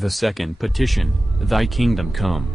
The second petition, Thy kingdom come.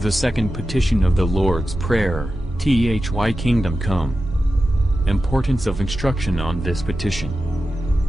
The second petition of the Lord's Prayer, Thy kingdom come. Importance of instruction on this petition.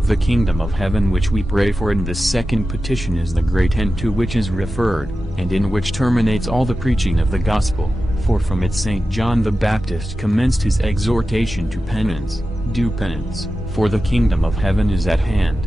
The kingdom of heaven which we pray for in this second petition is the great end to which is referred, and in which terminates all the preaching of the gospel, for from it St. John the Baptist commenced his exhortation to penance, do penance, for the kingdom of heaven is at hand.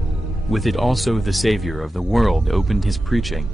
With it also the Savior of the world opened his preaching.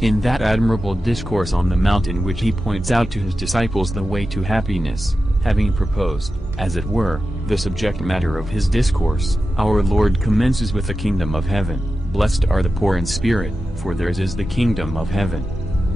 In that admirable discourse on the mount in which he points out to his disciples the way to happiness, having proposed, as it were, the subject matter of his discourse, our Lord commences with the kingdom of heaven, blessed are the poor in spirit, for theirs is the kingdom of heaven.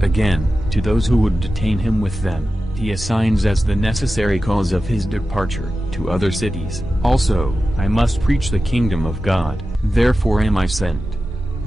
Again, to those who would detain him with them, he assigns as the necessary cause of his departure, to other cities. Also, I must preach the kingdom of God, therefore am I sent.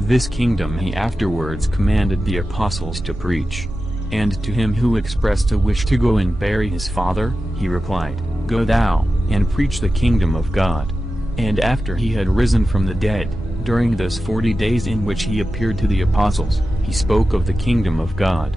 This kingdom he afterwards commanded the apostles to preach. And to him who expressed a wish to go and bury his father, he replied, Go thou, and preach the kingdom of God. And after he had risen from the dead, during those forty days in which he appeared to the apostles, he spoke of the kingdom of God.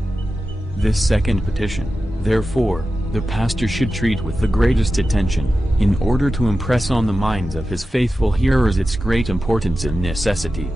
This second petition, therefore, the pastor should treat with the greatest attention, in order to impress on the minds of his faithful hearers its great importance and necessity.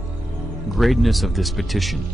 Greatness of this petition.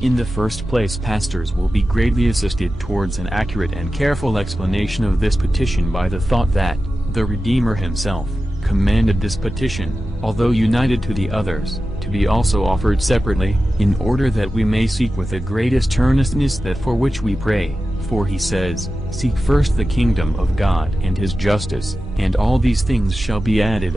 In the first place pastors will be greatly assisted towards an accurate and careful explanation of this petition by the thought that, the Redeemer himself, commanded this petition, although united to the others, to be also offered separately, in order that we may seek with the greatest earnestness that for which we pray, for he says, Seek first the kingdom of God and his justice, and all these things shall be added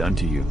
unto you.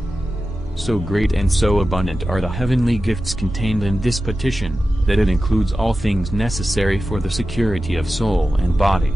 So great and so abundant are the heavenly gifts contained in this petition, that it includes all things necessary for the security of soul and body.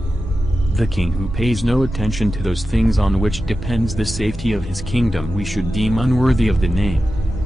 The king who pays no attention to those things on which depends the safety of his kingdom we should deem unworthy of the name.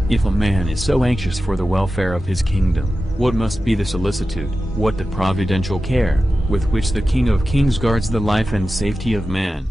If a man is so anxious for the welfare of his kingdom, what must be the solicitude, what the providential care, with which the King of Kings guards the life and safety of man?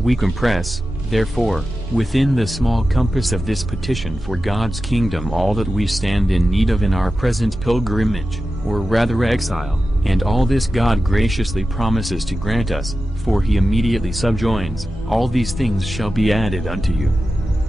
We compress, therefore, within the small compass of this petition for God's kingdom all that we stand in need of in our present pilgrimage, or rather exile, and all this God graciously promises to grant us, for he immediately subjoins, all these things shall be added unto you.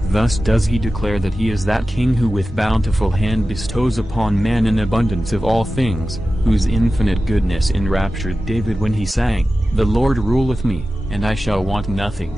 Thus does he declare that he is that king who with bountiful hand bestows upon man an abundance of all things, whose infinite goodness enraptured David when he sang, The Lord ruleth me, and I shall want nothing.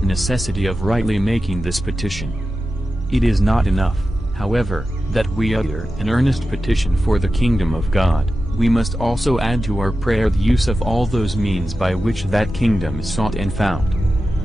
Necessity of rightly making this petition. It is not enough, however, that we utter an earnest petition for the kingdom of God, we must also add to our prayer the use of all those means by which that kingdom is sought and found.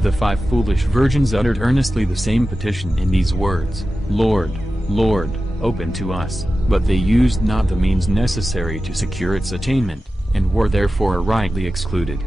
The five foolish virgins uttered earnestly the same petition in these words, Lord, Lord, open to us, but they used not the means necessary to secure its attainment, and were therefore rightly excluded.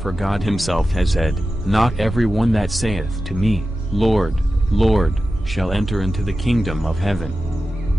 For God himself has said, Not every one that saith to me, Lord, Lord, shall enter into the kingdom of heaven.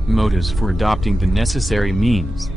Motives for adopting the necessary means.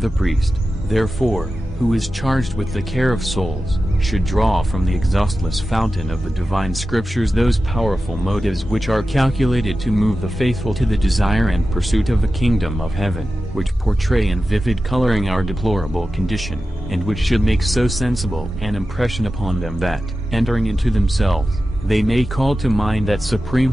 The priest, therefore, who is charged with the care of souls, should draw from the exhaustless fountain of the divine scriptures those powerful motives which are calculated to move the faithful to the desire and pursuit of the kingdom of heaven, which portray in vivid coloring our deplorable condition, and which should make so sensible an impression upon them that, entering into themselves, they may call to mind that supreme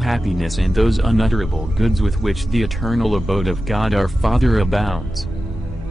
happiness and those unutterable goods with which the eternal abode of God our Father abounds.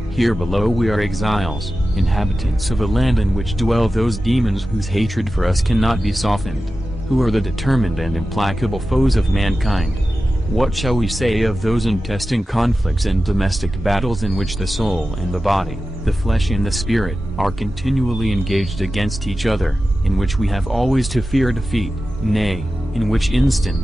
Here below we are exiles, inhabitants of a land in which dwell those demons whose hatred for us cannot be softened, who are the determined and implacable foes of mankind. What shall we say of those intestine conflicts and domestic battles in which the soul and the body, the flesh and the spirit, are continually engaged against each other, in which we have always to fear defeat, nay, in which instant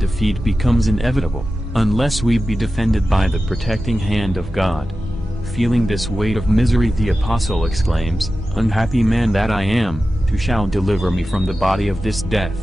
defeat becomes inevitable, unless we be defended by the protecting hand of God? Feeling this weight of misery the apostle exclaims, Unhappy man that I am, who shall deliver me from the body of this death?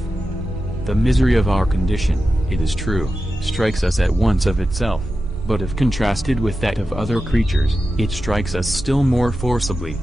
The misery of our condition, it is true, strikes us at once of itself, but if contrasted with that of other creatures, it strikes us still more forcibly.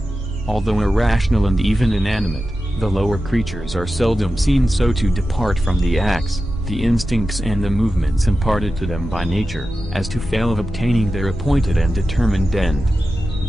Although irrational and even inanimate, the lower creatures are seldom seen so to depart from the axe, the instincts and the movements imparted to them by nature, as to fail of obtaining their appointed and determined end.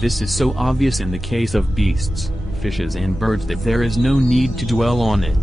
This is so obvious in the case of beasts, fishes and birds that there is no need to dwell on it.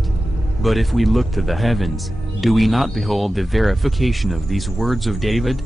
But if we look to the heavens, do we not behold the verification of these words of David?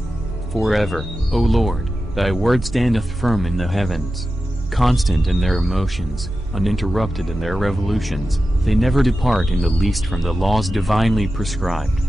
Forever, O Lord, thy word standeth firm in the heavens. Constant in their emotions, uninterrupted in their revolutions, they never depart in the least from the laws divinely prescribed.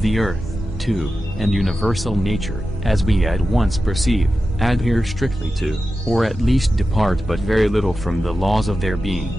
The earth, too, and universal nature, as we at once perceive, adhere strictly to, or at least depart but very little from the laws of their being.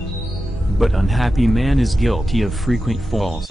But unhappy man is guilty of frequent falls.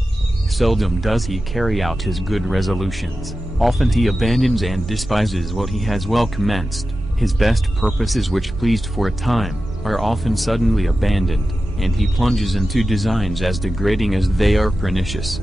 Seldom does he carry out his good resolutions, often he abandons and despises what he has well commenced, his best purposes which pleased for a time, are often suddenly abandoned, and he plunges into designs as degrading as they are pernicious.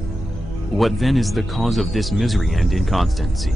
What then is the cause of this misery and inconstancy?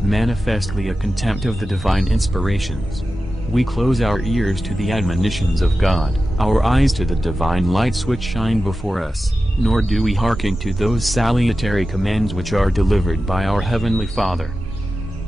Manifestly a contempt of the divine inspirations. We close our ears to the admonitions of God, our eyes to the divine lights which shine before us, nor do we hearken to those salutary commands which are delivered by our Heavenly Father.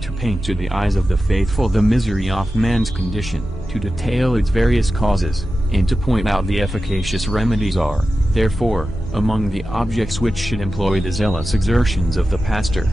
To paint to the eyes of the faithful the misery of man's condition, to detail its various causes, and to point out the efficacious remedies are, therefore, among the objects which should employ the zealous exertions of the pastor.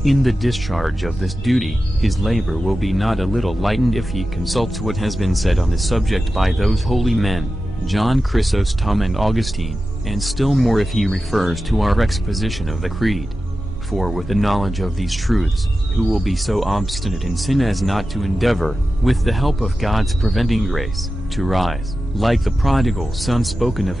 In the discharge of this duty, his labor will be not a little lightened if he consults what has been said on the subject by those holy men, John Chrysostom and Augustine, and still more if he refers to our exposition of the Creed. For with the knowledge of these truths, who will be so obstinate in sin as not to endeavor, with the help of God's preventing grace, to rise, like the prodigal son spoken of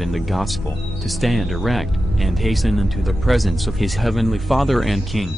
in the Gospel, to stand erect, and hasten into the presence of his heavenly Father and King.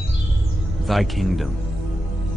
Thy kingdom.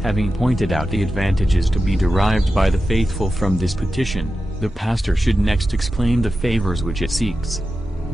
Having pointed out the advantages to be derived by the faithful from this petition, the pastor should next explain the favors which it seeks.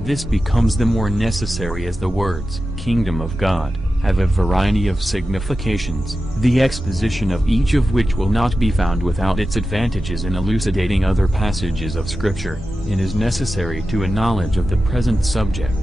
This becomes the more necessary as the words, Kingdom of God, have a variety of significations, the exposition of each of which will not be found without its advantages in elucidating other passages of Scripture, and is necessary to a knowledge of the present subject.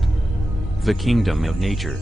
The Kingdom of Nature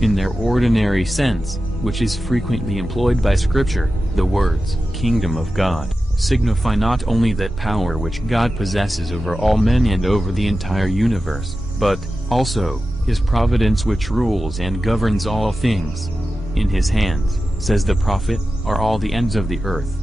In their ordinary sense, which is frequently employed by Scripture, the words, Kingdom of God, signify not only that power which God possesses over all men and over the entire universe, but, also, his providence which rules and governs all things. In his hands, says the prophet, are all the ends of the earth.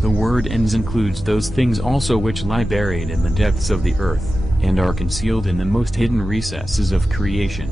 The word ends includes those things also which lie buried in the depths of the earth, and are concealed in the most hidden recesses of creation.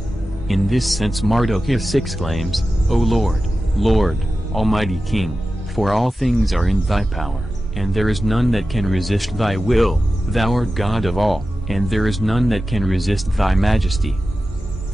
In this sense Mardochus exclaims, O Lord, Lord, Almighty King, for all things are in thy power, and there is none that can resist thy will, thou art God of all, and there is none that can resist thy majesty.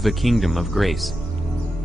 The Kingdom of Grace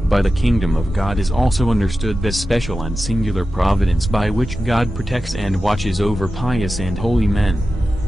By the Kingdom of God is also understood the special and singular providence by which God protects and watches over pious and holy men.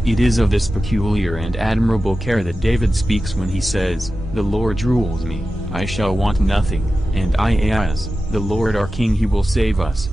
It is of this peculiar and admirable care that David speaks when he says, The Lord rules me, I shall want nothing, and Isaiah, the Lord our King he will save us.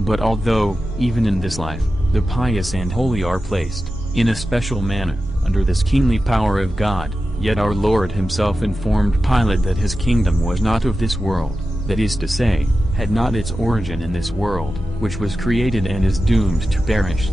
But although, even in this life, the pious and holy are placed, in a special manner, under this kingly power of God, Yet our Lord himself informed Pilate that his kingdom was not of this world, that is to say, had not its origin in this world, which was created and is doomed to perish.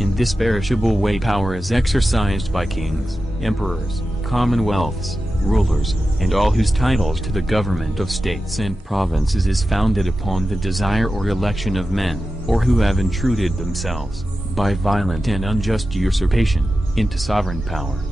In this perishable way power is exercised by kings, emperors, commonwealths, rulers, and all whose titles to the government of states and provinces is founded upon the desire or election of men, or who have intruded themselves, by violent and unjust usurpation, into sovereign power.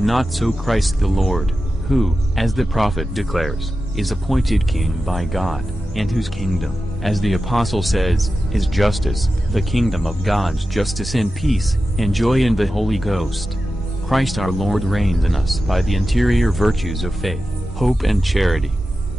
Not so Christ the Lord, who, as the prophet declares, is appointed king by God, and whose kingdom, as the apostle says, is justice, the kingdom of God's justice and peace, and joy in the Holy Ghost. Christ our Lord reigns in us by the interior virtues of faith, hope and charity.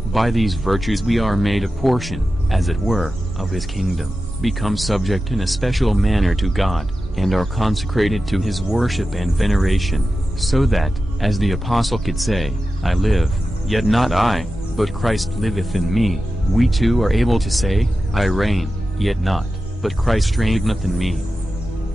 By these virtues we are made a portion, as it were, of his kingdom, become subject in a special manner to God, and are consecrated to his worship and veneration so that, as the apostle could say, I live, yet not I, but Christ liveth in me, we too are able to say, I reign, yet not, but Christ reigneth in me.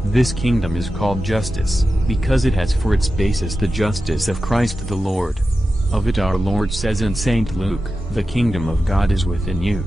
This kingdom is called justice, because it has for its basis the justice of Christ the Lord. Of it our Lord says in St. Luke, The kingdom of God is within you.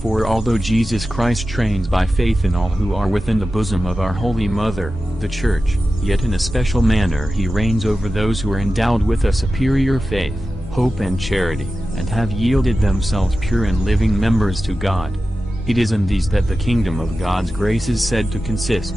For although Jesus Christ trains by faith in all who are within the bosom of our Holy Mother, the Church, yet in a special manner he reigns over those who are endowed with a superior faith, hope and charity, and have yielded themselves pure and living members to God. It is in these that the kingdom of God's grace is said to consist.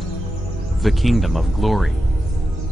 The kingdom of glory.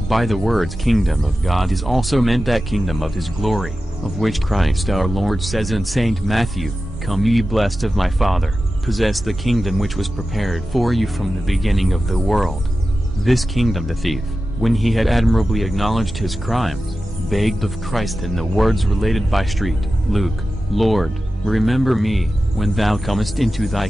By the words kingdom of God is also meant that kingdom of his glory, of which Christ our Lord says in St. Matthew, Come ye blessed of my Father, possess the kingdom which was prepared for you from the beginning of the world. This kingdom the thief, when he had admirably acknowledged his crimes, begged of Christ in the words related by Street, Luke, Lord, remember me, when thou comest into thy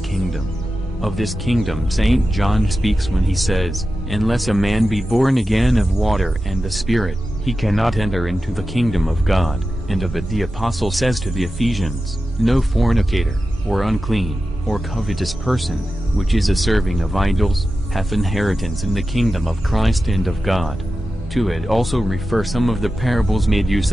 kingdom. Of this kingdom St. John speaks when he says, Unless a man be born again of water and the Spirit, he cannot enter into the kingdom of God, and of it the Apostle says to the Ephesians, No fornicator, or unclean, or covetous person, which is a serving of idols, hath inheritance in the kingdom of Christ and of God. To it also refer some of the parables made use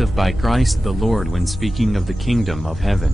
of by Christ the Lord when speaking of the kingdom of heaven.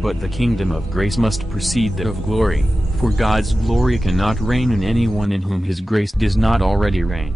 But the kingdom of grace must precede that of glory, for God's glory cannot reign in anyone in whom his grace does not already reign.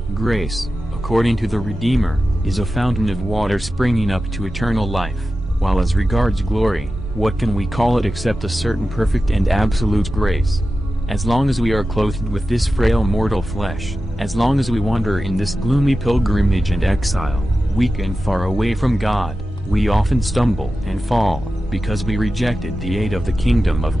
Grace, according to the Redeemer, is a fountain of water springing up to eternal life, while as regards glory, what can we call it except a certain perfect and absolute grace? As long as we are clothed with this frail mortal flesh, as long as we wander in this gloomy pilgrimage and exile, weak and far away from God, we often stumble and fall, because we rejected the aid of the kingdom of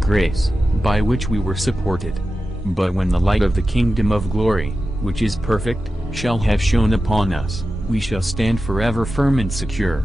grace, by which we were supported. But when the light of the kingdom of glory, which is perfect, shall have shone upon us, we shall stand forever firm and secure.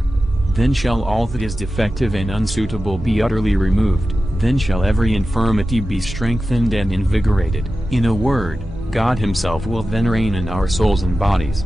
Then shall all that is defective and unsuitable be utterly removed, then shall every infirmity be strengthened and invigorated, in a word, God himself will then reign in our souls and bodies.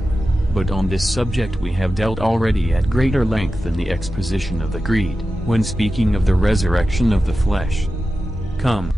But on this subject we have dealt already at greater length in the exposition of the Creed, when speaking of the resurrection of the flesh. Come.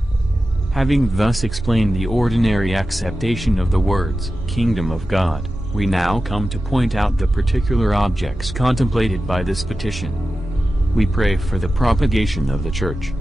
Having thus explained the ordinary acceptation of the words, Kingdom of God, we now come to point out the particular objects contemplated by this petition. We pray for the propagation of the Church.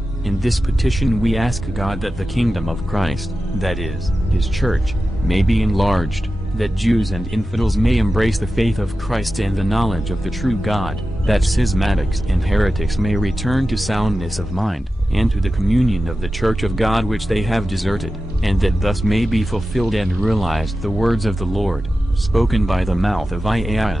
In this petition we ask God that the kingdom of Christ, that is, His Church, may be enlarged, that Jews and infidels may embrace the faith of Christ and the knowledge of the true God, that schismatics and heretics may return to soundness of mind, and to the communion of the Church of God which they have deserted, and that thus may be fulfilled and realized the words of the Lord, spoken by the mouth of Isaiah,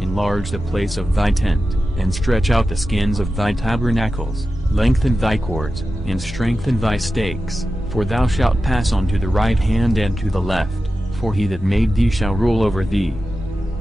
enlarge the place of thy tent, and stretch out the skins of thy tabernacles, lengthen thy cords, and strengthen thy stakes, for thou shalt pass on to the right hand and to the left, for he that made thee shall rule over thee.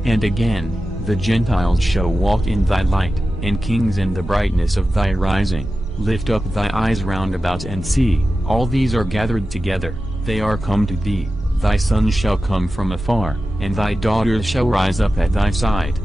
And again, the Gentiles shall walk in thy light, and kings in the brightness of thy rising. Lift up thy eyes round about and see, all these are gathered together, they are come to thee, thy sons shall come from afar, and thy daughters shall rise up at thy side.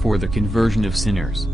For the conversion of sinners.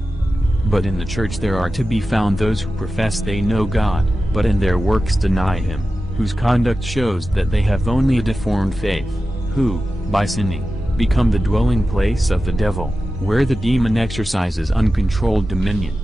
But in the church there are to be found those who profess they know God, but in their works deny him, whose conduct shows that they have only a deformed faith, who, by sinning, become the dwelling place of the devil, where the demon exercises uncontrolled dominion.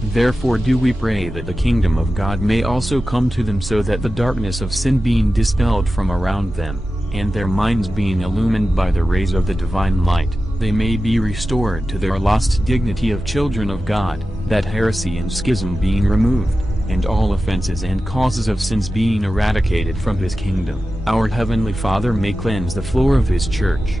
Therefore do we pray that the kingdom of God may also come to them so that the darkness of sin being dispelled from around them, and their minds being illumined by the rays of the divine light, they may be restored to their lost dignity of children of God, that heresy and schism being removed, and all offenses and causes of sins being eradicated from his kingdom, our heavenly Father may cleanse the floor of his church,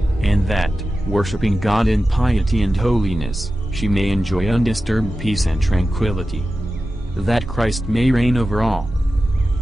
and that, worshipping God in piety and holiness, she may enjoy undisturbed peace and tranquility. That Christ may reign over all.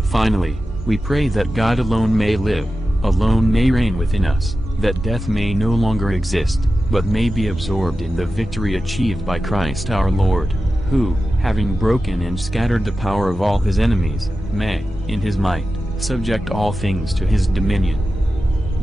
Finally, we pray that God alone may live, alone may reign within us, that death may no longer exist, but may be absorbed in the victory achieved by Christ our Lord, who, having broken and scattered the power of all his enemies, may, in his might, subject all things to his dominion.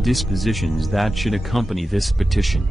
Dispositions that should accompany this petition.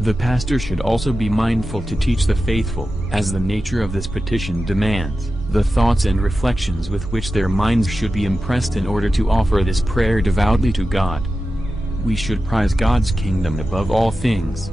The pastor should also be mindful to teach the faithful, as the nature of this petition demands, the thoughts and reflections with which their minds should be impressed in order to offer this prayer devoutly to God. We should prize God's kingdom above all things.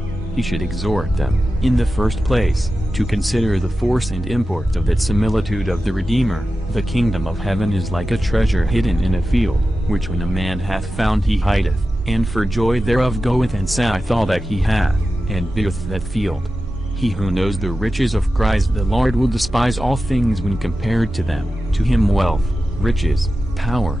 he should exhort them, in the first place, to consider the force and import of that similitude of the Redeemer, the kingdom of heaven is like a treasure hidden in a field, which when a man hath found he hideth, and for joy thereof goeth and saith all that he hath, and buildeth that field. He who knows the riches of Christ the Lord will despise all things when compared to them, to him wealth, riches, power,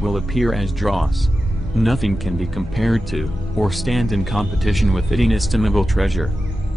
will appear as dross. Nothing can be compared to, or stand in competition with that inestimable treasure.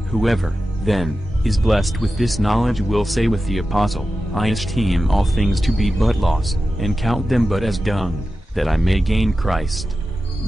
Whoever, then, is blessed with this knowledge will say with the Apostle, I esteem all things to be but loss, and count them but as dung, that I may gain Christ.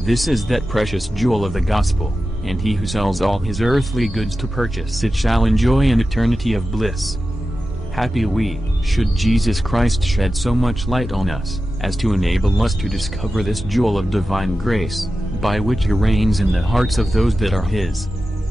This is that precious jewel of the gospel, and he who sells all his earthly goods to purchase it shall enjoy an eternity of bliss. Happy we, should Jesus Christ shed so much light on us, as to enable us to discover this jewel of divine grace, by which he reigns in the hearts of those that are his.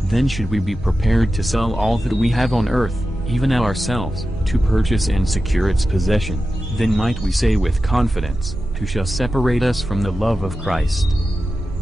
Then should we be prepared to sell all that we have on earth, even ourselves, to purchase and secure its possession, then might we say with confidence, Who shall separate us from the love of Christ?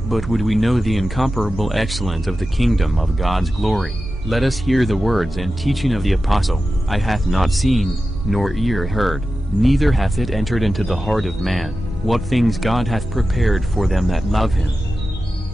But would we know the incomparable excellence of the kingdom of God's glory, let us hear the words and teaching of the Apostle, I hath not seen, nor ear heard, neither hath it entered into the heart of man, what things God hath prepared for them that love him.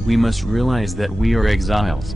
We must realize that we are exiles.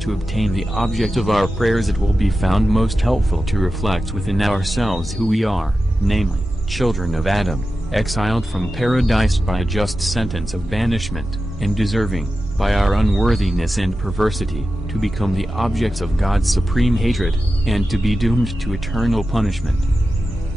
To obtain the object of our prayers it will be found most helpful to reflect within ourselves who we are, namely, children of Adam, exiled from paradise by a just sentence of banishment, and deserving, by our unworthiness and perversity, to become the objects of God's supreme hatred, and to be doomed to eternal punishment.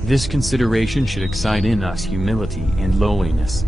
This consideration should excite in us humility and lowliness.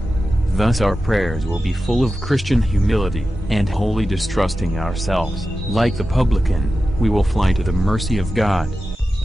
Thus our prayers will be full of Christian humility, and wholly distrusting ourselves. Like the publican, we will fly to the mercy of God.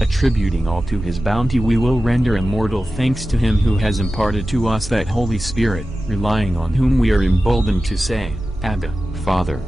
Attributing all to his bounty we will render immortal thanks to him who has imparted to us that Holy Spirit, relying on whom we are emboldened to say, Abba, Father.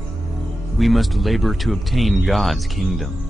We must labor to obtain God's kingdom.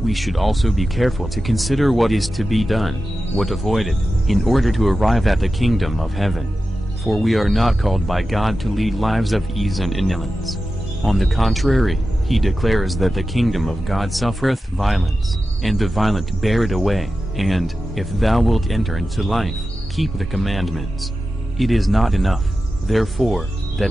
We should also be careful to consider what is to be done, what avoided, in order to arrive at the kingdom of heaven. For we are not called by God to lead lives of ease and indolence. On the contrary, he declares that the kingdom of God suffereth violence, and the violent bear it away, and, if thou wilt enter into life, keep the commandments. It is not enough, therefore, that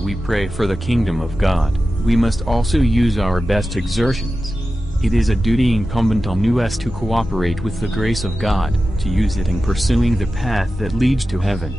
we pray for the kingdom of God, we must also use our best exertions. It is a duty incumbent on us to cooperate with the grace of God, to use it in pursuing the path that leads to heaven.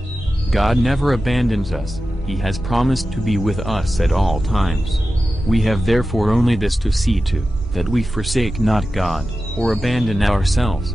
God never abandons us, He has promised to be with us at all times. We have therefore only this to see to, that we forsake not God, or abandon ourselves.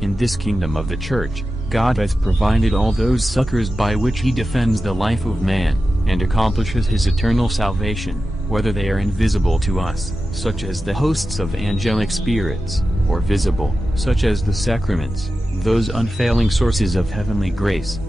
In this kingdom of the Church, God has provided all those succors by which He defends the life of man, and accomplishes His eternal salvation, whether they are invisible to us, such as the hosts of angelic spirits, or visible, such as the sacraments, those unfailing sources of heavenly grace.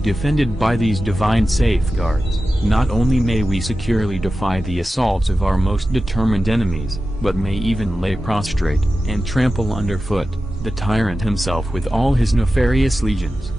Defended by these divine safeguards, not only may we securely defy the assaults of our most determined enemies, but may even lay prostrate, and trample underfoot, the tyrant himself with all his nefarious legions.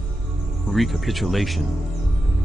Recapitulation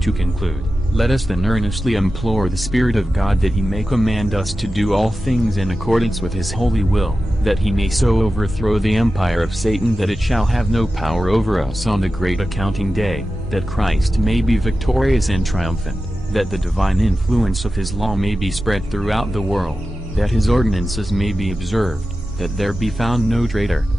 To conclude, let us then earnestly implore the Spirit of God that he may command us to do all things in accordance with his holy will, that he may so overthrow the empire of Satan that it shall have no power over us on the great accounting day, that Christ may be victorious and triumphant, that the divine influence of his law may be spread throughout the world, that his ordinances may be observed, that there be found no traitor,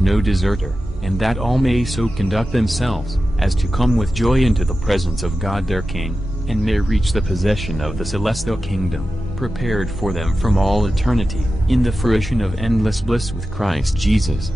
no deserter, and that all may so conduct themselves, as to come with joy into the presence of God their King, and may reach the possession of the celestial kingdom, prepared for them from all eternity, in the fruition of endless bliss with Christ Jesus.